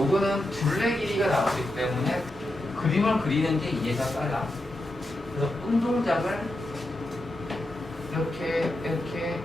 요거는 둘레 길이가 나오기 때문에 그림을 그리는 게 이해가 빨라. 그래서 운동장을 이렇게 이렇게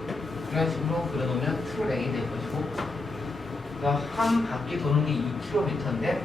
이런 식으로 그려놓으면 트랙이 될 것이고 한 바퀴 도는 게 2km인데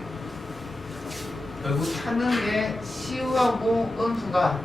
결국 타는 게 시우하고 은수가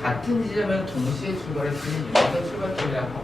같은 지점에 동시에 출발했으니 여기가 출발점이라고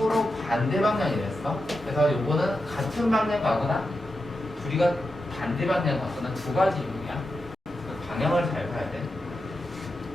서로 반대 방향이 됐어. 그래서 요거는 같은 방향 가거나 둘이가 반대 방향 가거나 두 가지 유형이야. 그 방향을 잘 봐야 돼.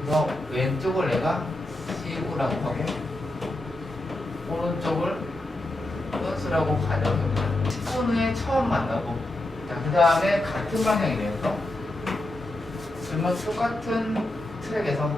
그래서 왼쪽을 내가 시우라고 하고 오른쪽을 은수라고 가정합니다. 10분 후에 처음 만나고 자, 그 다음에 같은 방향이 되어서 그러면 똑같은 트랙에서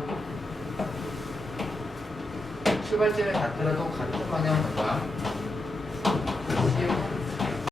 출발점에 같더라도 같은 거야.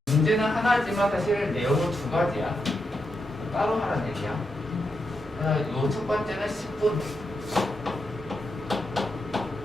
문제는 하나지만 사실 내용은 두 가지야. 따로 하라는 얘기야. 요 첫 번째는 10분,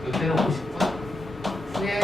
요때는 50분 후에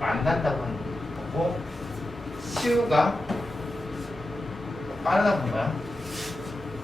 만난다고 하는 거고, 시우가 한 거야.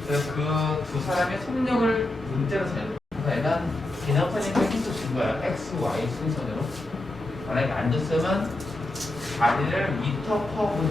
그래서 그 두 사람의 속력을 문제로 써요. 그래서 얘는 개념선이 계속 준 거야. X, Y 순서대로. 만약에 안 줬으면 다리를 미터 퍼분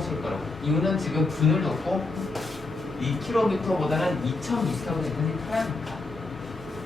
쓸 거라고. 이유는 지금 분을 넣고 2km보다는 2000m가 되는 타야니까.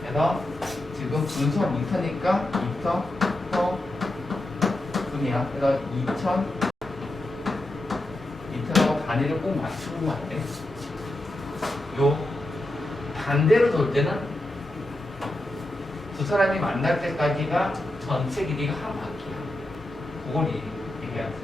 그래서 지금 분속 미터니까 미터 퍼 분이야. 그래서 2000 미터라고 단위를 꼭 맞추고 가야 돼. 요 반대로 돌 때는 두 사람이 만날 때까지가 전체 길이가 한 바퀴야. 그걸 얘기- 얘기하지.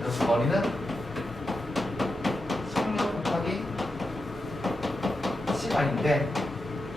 그래서 거리는 속력 곱하기 시간인데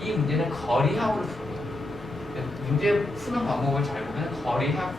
이 문제는 거리합으로 풀어요. 문제 푸는 방법을 잘 보면 거리합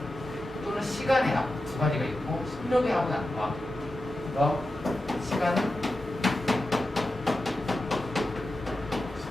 또는 시간의 합두 가지가 있고 속력의 합은 안 나와. 그래서 시간은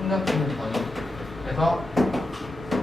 때문에 거리. 그래서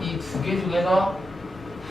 이 두 개 중에서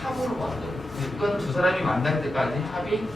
합으로 만들어. 그건 두 사람이 만날 때까지 합이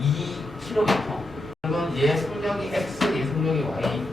2km. 그러면 얘 속력이 x, 얘 속력이 y.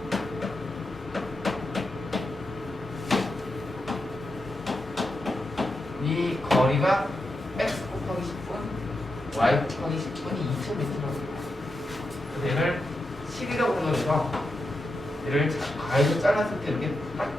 이 거리가 x 곱하기 10분, y 곱하기 10분이 2000m라고 그래서 얘를 10이라고 생각해서 얘를 자- 가위로 잘랐을 때 이렇게 딱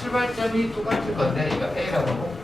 출발점이 똑같을 건데 이거 A라고 하고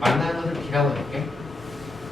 만나는 것을 B라고 해볼게.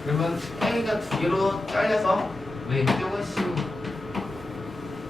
그러면 A가 두 개로 잘려서 왼쪽은 시우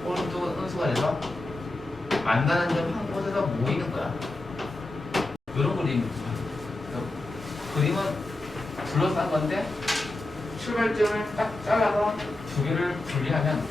오른쪽은 은수가 돼서 만나는 점 한 곳에서 모이는 거야. 이런 그림입니다 그림은 둘러싼 건데 출발점을 딱 잘라서 두 개를 분리하면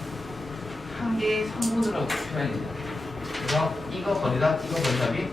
한 개의 성분으로 표현이 돼요. 그래서 이거 거리다 이거 거리답이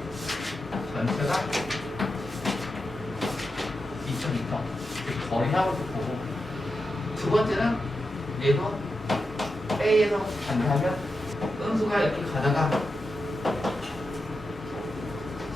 전체가 2,000m 거리하고 보고 두 번째는 얘도 A에서 반대하면 은수가 이렇게 가다가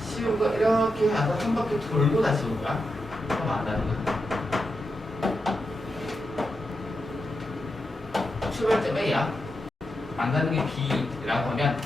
시우가 이렇게 가서 한 바퀴 돌고 다시 온 거야. 그럼 안다는 거야. 출발점 A야. 만나는 게 B라고 하면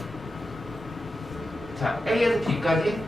자 A에서 B까지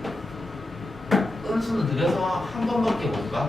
은수는 느려서 한 번밖에 못 가.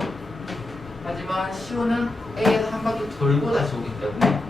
하지만 시우는 A에서 한 바퀴 돌고 다시 오기 때문에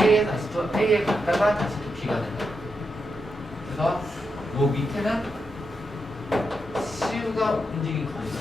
A에 다시 또 A에 갔다가 다시 또 B가 된다. 그래서 요 밑에는 시우가 움직인 거리다.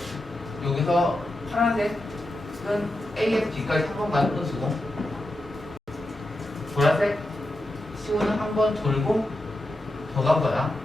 여기서 파란색은 A에서 B까지 한 번 가는 은수고 보라색 시우는 한 번 돌고 더 간 거야.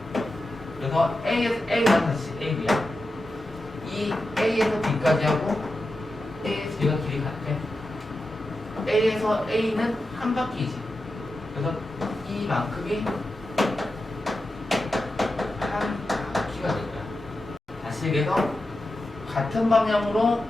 그래서 A에서 A가 다시 A, B야. 이 A에서 B까지 하고 A에서 B가 길이 같아. A에서 A는 한 바퀴지. 그래서 이만큼이 한 바퀴가 될 거야. 다시 얘기해서 같은 방향으로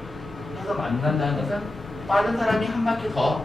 해서 만난다는 것은 빠른 사람이 한 바퀴 더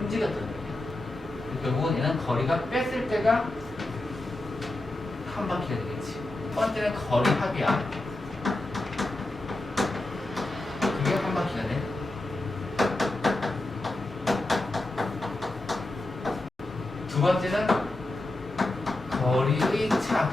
움직였다는 거예요. 결국은 얘는 거리가 뺐을 때가 한 바퀴가 되겠지. 첫 번째는 거리 합이야. 그게 한 바퀴가 돼. 두 번째는 거리의 차.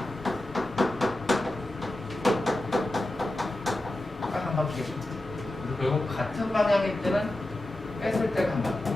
딱 한 바퀴. 그리고 결국 같은 방향일 때는 뺐을 때가 한 바퀴.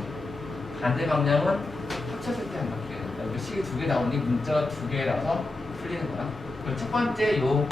반대 방향은 합쳤을 때한 바퀴예요. 여기 식이 두 개 나오니 문자가 두 개라서 풀리는 거야. 그첫 번째 요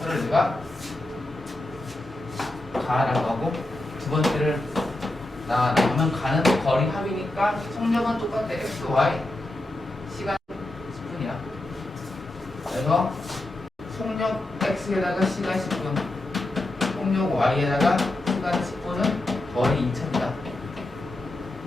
거를 내가 가라고 하고 두 번째를 나 나가면 가는 거리 합이니까 속력은 똑같아 x, y 시간 10분이야. 그래서 속력 x에다가 시간 10분, 속력 y에다가 시간 10분은 거리 2천이다.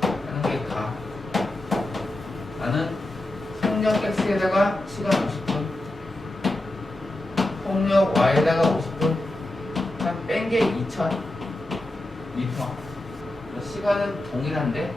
하는 게 가. 나는 속력 x에다가 시간 50분, 속력 y에다가 50분, 뺀게 2천 미터. 시간은 동일한데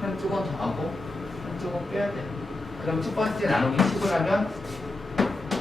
한쪽은 더하고 한쪽은 빼야 돼. 그럼 첫 번째 나누기 10을 하면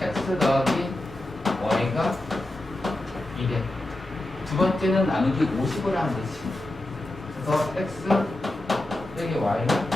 x 더하기 y가 2래. 두 번째는 나누기 50을 하면 되지. 그래서 x 빼기 y는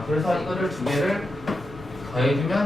자 그래서 이거를 두 개를 더해주면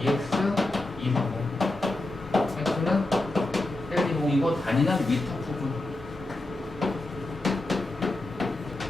2x 2하고 x는 1, 2, 0이고 단위는 미터 부분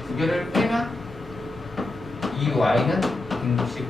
두 개를 빼면 이 y는 160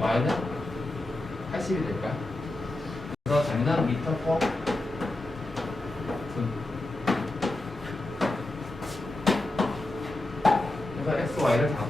y는 80이 될까? 그래서 단위는 미터 퍼 분. 그래서 x, y를 다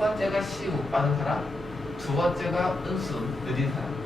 첫 번째가 못 받은 사람, 두 번째가 은수 느린 사람.